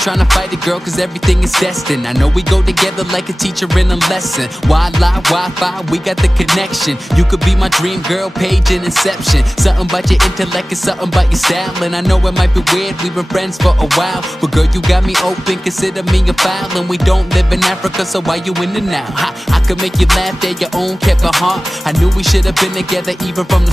ain't tryna fight it, girl, cause everything is destined. I know we go together like a teacher in a lesson. Why lie, Wi Fi, we got the connection. You could be my dream girl, page in inception. Something about your intellect is something about your style. And I know it might be weird, we've been friends for a while. But girl, you got me open, consider me a file. And we don't live in Africa, so why you in the now? Ha, I could make you laugh, at your own kept a heart. I knew we should have been together even from the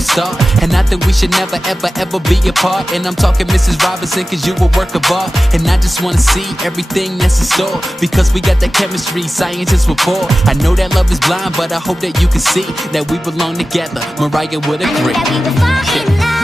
start. And I think we should never, ever, ever be apart. And I'm talking Mrs. Robinson, cause you a work of art. And I just wanna see everything that's in store. Because we got that chemistry, scientists report. I know that love is blind, but I hope that you can see that we belong together. Mariah would agree.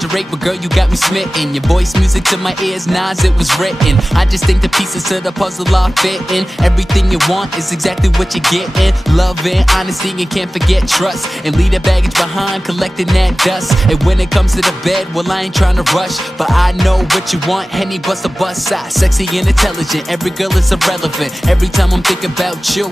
Exaggerate, but girl, you got me smitten. Your voice music to my ears, Nas, it was written. I just think the pieces to the puzzle are fitting. Everything you want is exactly what you're getting. Love and honesty, and can't forget trust. And leave that baggage behind, collecting that dust. And when it comes to the bed, well, I ain't trying to rush. But I know what you want, Henny bust a bust side. Sexy and intelligent, every girl is irrelevant. Every time I'm thinking about you.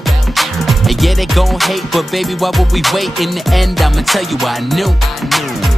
And yeah, they gon' hate, but baby, why would we wait? In the end, I'ma tell you I knew. Will be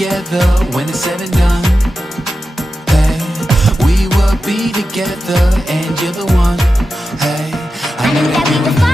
together when it's said and done. Hey, we will be together, and you're the one. Hey, I knew that we would fall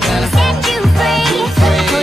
told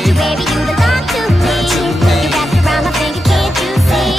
you, baby, you belong to me. You wrapped around the baby, can't you see?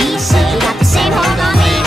Got the same hold on me.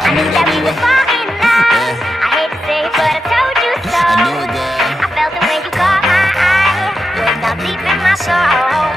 I knew that we were falling off. I hate to say it, but I told you so. I felt it when you caught my eye. You looked out deep in my soul.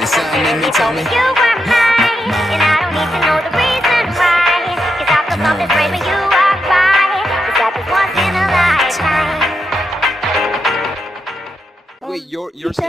And something in me told me you were mine, and I don't need to know the reason why. 'Cause I feel something strange when you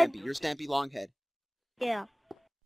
Stampy. You're Stampy Longhead. Yeah.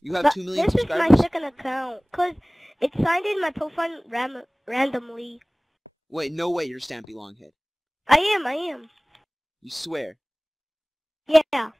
You have But two million this is my subscribers. second account, cause it signed in my profile ram- randomly. Wait, no way. You're Stampy Longhead. I am, I am. You swear. Yeah.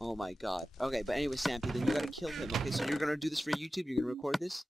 Oh my god. Okay, but anyway, Stampy, then you gotta kill him. Okay, so you're gonna do this for YouTube. You're gonna record this.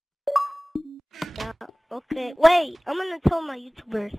Yeah. Okay. Wait, I'm gonna tell my YouTubers.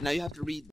Now you have to read